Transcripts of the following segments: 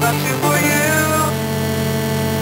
touching for you.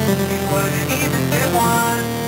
You wouldn't even get one.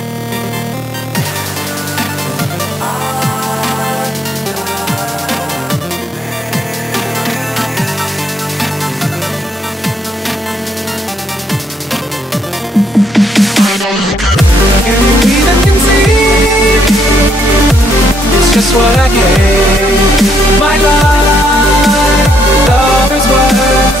It's just what I gave. My life, lover's words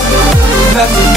Left in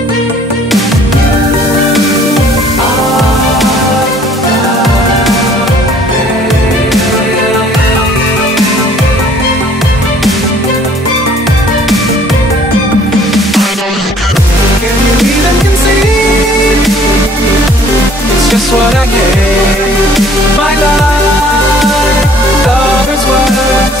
What I gave My life, lover's words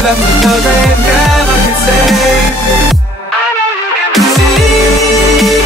Left in the grave, never could save I know you can see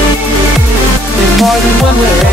In more than one way.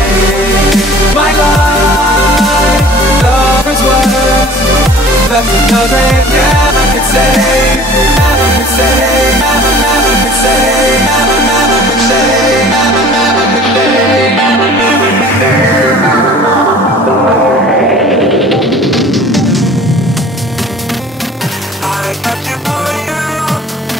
My life, lover's words Left never could save